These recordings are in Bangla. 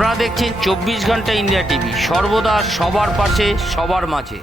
আপনারা দেখছেন চব্বিশ ঘণ্টা ইন্ডিয়া টিভি। সর্বদা সবার পাশে, সবার মাঝে।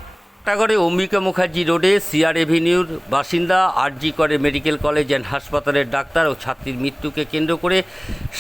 টাগরে অম্বিকা মুখার্জি রোডে, সিআর এভিনিউর বাসিন্দা, আরজি করে মেডিকেল কলেজ অ্যান্ড হাসপাতালের ডাক্তার ও ছাত্রীর মৃত্যুকে কেন্দ্র করে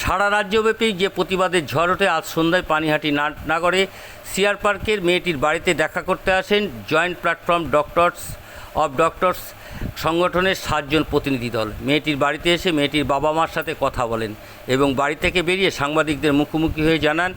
সারা রাজ্যব্যাপী যে প্রতিবাদের ঝড় ওঠে, আজ সন্ধ্যায় পানিহাটি নাগরে সিআর পার্কের মেয়েটির বাড়িতে দেখা করতে আসেন Joint Platform Doctors of Doctors সংগঠনের সাতজন প্রতিনিধি দল। মেয়েটির বাড়িতে এসে মেয়েটির বাবা মার সাথে কথা বলেন এবং বাড়ি থেকে বেরিয়ে সাংবাদিকদের মুখোমুখি হয়ে জানান,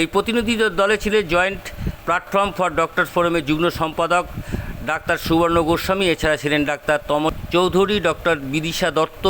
এই প্রতিনিধি দলে ছিলেন জয়েন্ট প্ল্যাটফর্ম ফর ডক্টর ফোরামের যুগ্ম সম্পাদক ডাক্তার সুবর্ণ গোস্বামী, এছাড়া ছিলেন ডাক্তার তম চৌধুরী, ডক্টর বিদিশা দত্ত,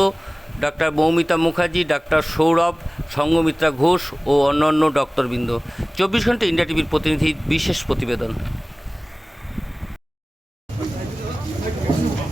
ডাক্তার মৌমিতা মুখার্জি, ডাক্তার সৌরভ, সঙ্গমিত্রা ঘোষ ও অন্যান্য ডক্টরবৃন্দ। চব্বিশ ঘণ্টা ইন্ডিয়া টিভির প্রতিনিধির বিশেষ প্রতিবেদন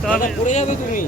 তাহলে পড়ে যাবে তুমি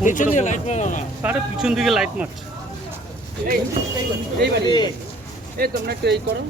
পেছন দিয়ে লাইট মারো না পিছন দিকে লাইট মারছে এই তোমরা একটু এই করো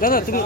দাদা তুমি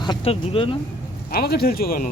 হাতটা দূরে না আমাকে ঠেলছো কেন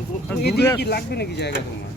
লাগবে নাকি জায়গা তোমার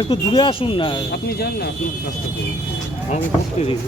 একটু দূরে আসুন না। আপনি যান না আপনার কাজটা করুন। আমাকে ঢুকতে দিন।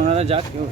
ওনারা যাক কেউ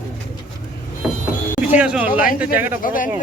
পিছিয়ে আসুন লাইনটা জায়গাটা বড় না।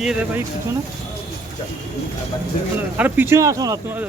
ইয়ে রে ভাই পিছনে? আরে পিছনে আসো না তোমার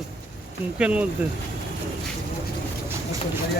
মুখের মধ্যে।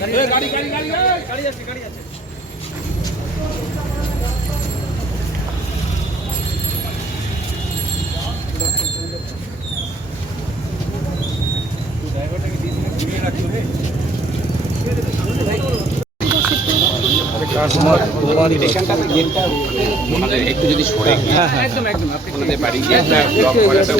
গাড়ি গাড়ি গাড়ি গাড়ি আছে গাড়ি আছে।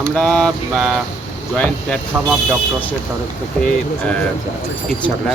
আমরা জয়েন্ট প্ল্যাটফর্ম অফ ডক্টরসের তরফ থেকে চিকিৎসকরা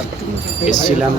এসেছিলাম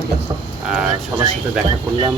সবার সাথে দেখা করলাম।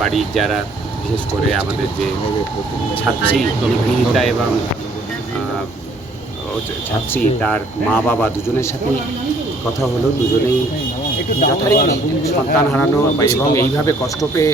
বাড়ির যারা, বিশেষ করে আমাদের যে ছাত্রী নিবেদিতা এবং ছাত্রী, তার মা বাবা দুজনের সাথেই কথা হলো, দুজনেই সন্তান হারানো এবং এইভাবে কষ্ট পেয়ে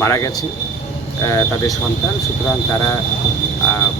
মারা গেছে তাদের সন্তান। সুতরাং তারা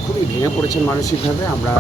খুবই ভেঙে পড়েছেন মানসিকভাবে। আমরা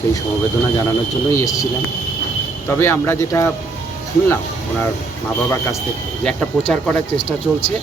সেই সমবেদনা জানানোর জন্যই এসেছিলাম। তবে আমরা যেটা শুনলাম ওনার মা বাবার কাছ থেকে, যে একটা প্রচার করার চেষ্টা চলছে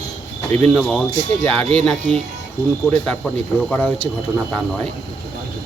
বিভিন্ন মহল থেকে, যে আগে নাকি খুন করে তারপর নিগ্রহ করা হয়েছে, ঘটনা তা নয়।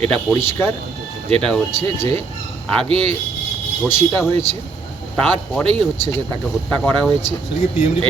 এটা পরিষ্কার, যেটা হচ্ছে যে আগে ধর্ষিতা হয়েছে তারপরেই হচ্ছে যে তাকে হত্যা করা হয়েছে।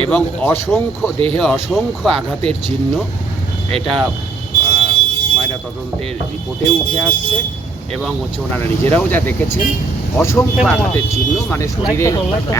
এবং অসংখ্য দেহে অসংখ্য আঘাতের চিহ্ন এটা ময়না তদন্তের রিপোর্টে উঠে আসছে এবং হচ্ছে ওনারা নিজেরাও যা দেখেছেন অসংখ্য আঘাতের চিহ্ন মানে শরীরে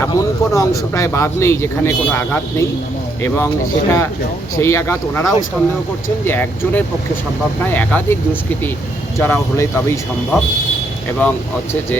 এমন কোনো অংশ প্রায় বাদ নেই যেখানে কোনো আঘাত নেই এবং সেটা সেই আঘাত ওনারাও সন্দেহ করছেন যে একজনের পক্ষে সম্ভব নয় একাধিক দুষ্কৃতি চড়াও হলে তবেই সম্ভব এবং হচ্ছে যে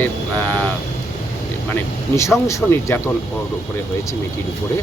মানে নৃশংস নির্যাতন ওর উপরে হয়েছে মেয়েটির উপরে।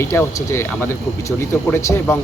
এইটা হচ্ছে যে আমাদের খুব বিচলিত করেছে এবং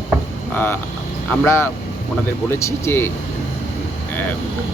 আমরা ওনাদের বলেছি যে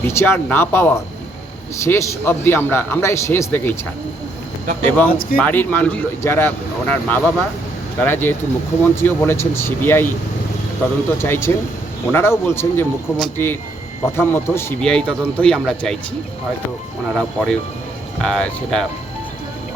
বিচার না পাওয়া শেষ অবধি আমরা আমরা এই শেষ দেখেই ছাড় এবং বাড়ির মানুষ যারা ওনার মা বাবা তারা যেহেতু মুখ্যমন্ত্রীও বলেছেন সিবিআই তদন্ত চাইছেন ওনারাও বলছেন যে মুখ্যমন্ত্রীর কথা মতো সিবিআই তদন্তই আমরা চাইছি। হয়তো ওনারা পরে সেটা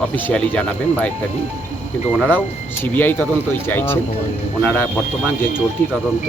অফিসিয়ালি জানাবেন বা ইত্যাদি কিন্তু ওনারাও সিবিআই তদন্তই চাইছেন। ওনারা বর্তমান যে চলতি তদন্ত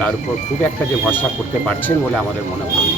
তার উপর খুব একটা যে ভরসা করতে পারছেন বলে আমাদের মনে হয়।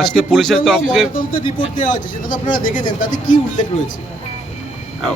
আজকে পুলিশের তরফ থেকে তদন্ত রিপোর্ট দেওয়া হয়েছে সেটা তো আপনারা দেখেছেন তাতে কি উল্লেখ রয়েছে?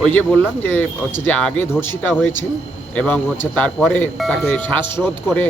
ওই যে বললাম যে হচ্ছে যে আগে ধর্ষিতা হয়েছেন এবং হচ্ছে তারপরে তাকে শ্বাসরোধ করে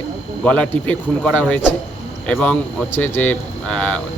গলা টিপে খুন করা হয়েছে এবং হচ্ছে যে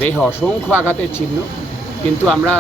দেহে অসংখ্য আঘাতের চিহ্ন কিন্তু আমরা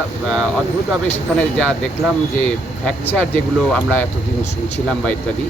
অদ্ভুতভাবে সেখানে যা দেখলাম যে ফ্র্যাকচার যেগুলো আমরা এতদিন শুনছিলাম বা ইত্যাদি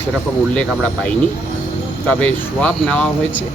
সেরকম উল্লেখ আমরা পাইনি। তবে সোয়াব নেওয়া হয়েছে।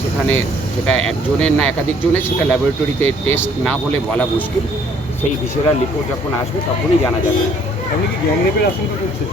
সেখানে সেটা একজনের না একাধিক জনের সেটা ল্যাবরেটরিতে টেস্ট না বলে বলা মুশকিল। সেই ভিসেরাল রিপোর্ট যখন আসবে তখনই জানা যাবে। আপনি কি গ্যাং আশঙ্কা করছেন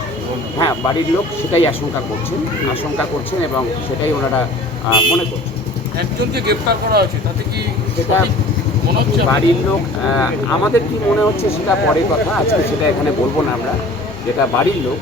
হ্যাঁ বাড়ির লোক সেটাই আশঙ্কা করছেন আশঙ্কা করছেন এবং সেটাই ওনারা মনে করছেন। একজনকে গ্রেপ্তার করা হয়েছে তাতে কি এটা বাড়ির লোক আমাদের কি মনে হচ্ছে সেটা পরের কথা আজকে সেটা এখানে বলব না আমরা যেটা বাড়ির লোক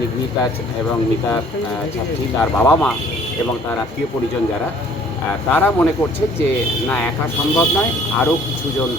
নির্মিতা এবং মিতা ছাত্রী তার বাবা মা এবং তার আত্মীয় পরিজন যারা তারা মনে করছে যে না একা সম্ভব নয় আরও কিছুজন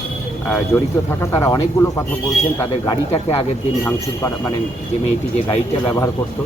জড়িত থাকা তারা অনেকগুলো কথা বলছেন তাদের গাড়িটাকে আগের দিন ভাঙচুর করা মানে যে মেয়েটি যে গাড়িটা ব্যবহার করতো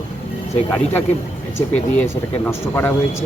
সেই গাড়িটাকে চেপে দিয়ে সেটাকে নষ্ট করা হয়েছে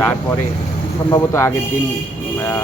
তারপরে সম্ভবত আগের দিন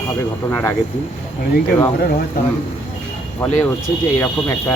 হবে ঘটনার আগের দিন। মানে এবং ফলে হচ্ছে যে এরকম একটা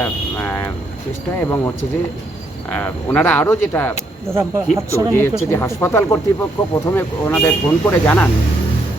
চেষ্টা এবং হচ্ছে যে ওনারা আরও যেটা ক্ষিপ্ত যে হচ্ছে যে হাসপাতাল কর্তৃপক্ষ প্রথমে ওনাদের ফোন করে জানান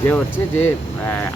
যে হচ্ছে যে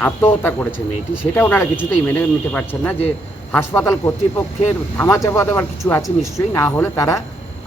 আত্মহত্যা করেছে মেয়েটি। সেটা ওনারা কিছুতেই মেনে নিতে পারছেন না যে হাসপাতাল কর্তৃপক্ষের ধামাচাপা দেওয়ার কিছু আছে নিশ্চয়ই না হলে তারা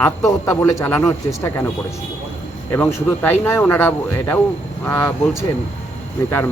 আত্মহত্যা বলে চালানোর চেষ্টা কেন করেছিল? এবং শুধু তাই নয় ওনারা এটাও বলছেন তার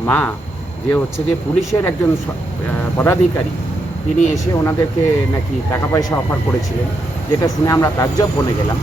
মা যে হচ্ছে যে পুলিশের একজন পদাধিকারী তিনি এসে ওনাদেরকে নাকি টাকা পয়সা অফার করেছিলেন যেটা শুনে আমরা তাজ্জব বনে গেলাম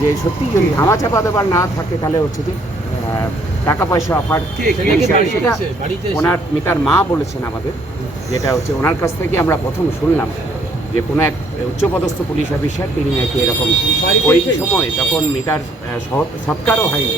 যে সত্যি যদি ধামাচাপা দেওয়ার না থাকে তাহলে হচ্ছে যে টাকা পয়সা অফার সেটা ওনার মিতার মা বলেছেন আমাদের যেটা হচ্ছে ওনার কাছ থেকে আমরা প্রথম শুনলাম যে কোনো এক উচ্চপদস্থ পুলিশ অফিসার তিনি নাকি এরকম ওই সময় তখন মিতার সৎকারও হয়নি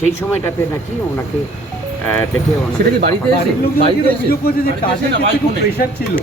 সেই সময়টাতে নাকি ওনাকে ওনাকে- সেটা কি বাড়িতে অভিযোগ করেছে যে কাজের ক্ষেত্রে খুব প্রেশার ছিল।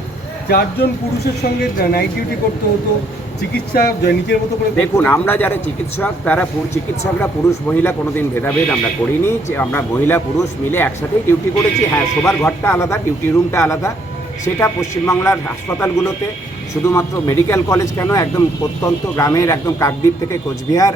চারজন পুরুষের সঙ্গে নাইট ডিউটি করতে হতো চিকিৎসা নিজের মতো করে দেখুন আমরা যারা চিকিৎসক তারা চিকিৎসকরা পুরুষ মহিলা কোনোদিন ভেদাভেদ আমরা করিনি। আমরা মহিলা পুরুষ মিলে একসাথেই ডিউটি করেছি। হ্যাঁ শোবার ঘরটা আলাদা ডিউটি রুমটা আলাদা। সেটা পশ্চিমবাংলার হাসপাতালগুলোতে শুধুমাত্র মেডিকেল কলেজ কেন একদম প্রত্যন্ত গ্রামের একদম কাকদ্বীপ থেকে কোচবিহার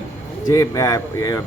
যে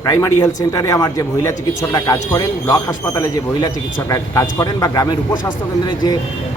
প্রাইমারি হেলথ সেন্টারে আমার যে মহিলা চিকিৎসকরা কাজ করেন ব্লক হাসপাতালে যে মহিলা চিকিৎসকরা কাজ করেন বা গ্রামের উপস্বাস্থ্য কেন্দ্রে যে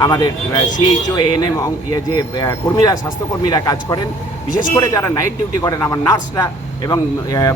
আমাদের সিএইচও এএনএম ইয়ে যে কর্মীরা, স্বাস্থ্যকর্মীরা কাজ করেন, বিশেষ করে যারা নাইট ডিউটি করেন, আমার নার্সরা এবং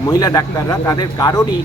মহিলা ডাক্তাররা, তাদের কারোরই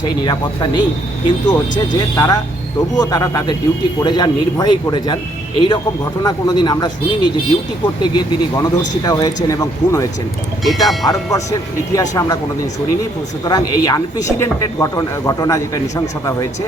সেই নিরাপত্তা নেই। কিন্তু হচ্ছে যে তারা তবুও তারা তাদের ডিউটি করে যান, নির্ভয়েই করে যান। এই রকম ঘটনা কোনোদিন আমরা শুনিনি যে ডিউটি করতে গিয়ে তিনি গণধর্ষিতা হয়েছেন এবং খুন হয়েছেন। এটা ভারতবর্ষের ইতিহাসে আমরা কোনোদিন শুনিনি। সুতরাং এই আনপ্রেসিডেন্টেড ঘটনা ঘটনা যেটা নৃশংসতা হয়েছে,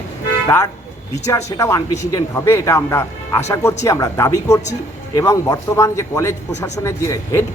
তার বিচার সেটাও আনপ্রেসিডেন্ট হবে, এটা আমরা আশা করছি, আমরা দাবি করছি। এবং বর্তমান যে কলেজ প্রশাসনের যে হেড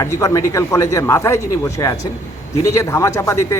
আর্জিকর মেডিকেল কলেজের মাথায় যিনি বসে আছেন, তিনি যে ধামাচাপা দিতে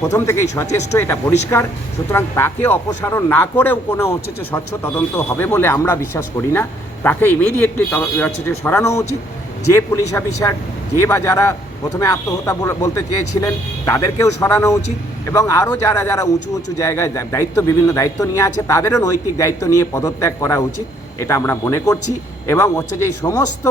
প্রথম থেকেই সচেষ্ট, এটা পরিষ্কার। সুতরাং তাকে অপসারণ না করেও কোনো হচ্ছে যে স্বচ্ছ তদন্ত হবে বলে আমরা বিশ্বাস করি না। তাকে ইমিডিয়েটলি হচ্ছে যে সরানো উচিত। যে পুলিশ অফিসার যে বা যারা প্রথমে আত্মহত্যা বলতে চেয়েছিলেন। তাদেরকেও সরানো উচিত এবং আরও যারা যারা উঁচু উঁচু জায়গায় দায়িত্ব, বিভিন্ন দায়িত্ব নিয়ে আছে, তাদেরও নৈতিক দায়িত্ব নিয়ে পদত্যাগ করা উচিত। এটা আমরা মনে করছি এবং হচ্ছে যে সমস্ত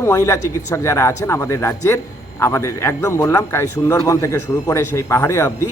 মহিলা চিকিৎসক যারা আছেন আমাদের রাজ্যের, আমাদের একদম বললাম সুন্দরবন থেকে শুরু করে সেই পাহাড়ে অবধি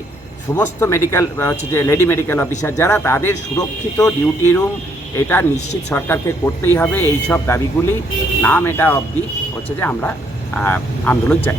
সমস্ত মেডিকেল হচ্ছে যে লেডি মেডিকেল অফিসার যারা, তাদের সুরক্ষিত ডিউটি রুম এটা নিশ্চিত সরকারকে করতেই হবে। এই সব দাবিগুলি নাম এটা অবধি হচ্ছে যে আমরা আন্দোলন চাই।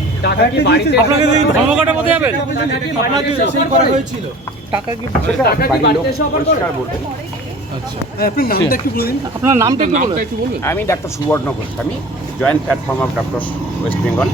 আমি ডাক্তার সুবর্ণ ঘোষ। আমি Joint Platform of Doctor West Bengal.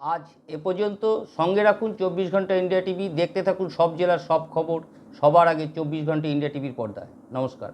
আজ এ পর্যন্ত সঙ্গে রাখুন চব্বিশ ঘণ্টা ইন্ডিয়া টিভি। দেখতে থাকুন সব জেলার সব খবর। সবার আগে চব্বিশ ঘণ্টা ইন্ডিয়া টিভির পর্দায়। নমস্কার।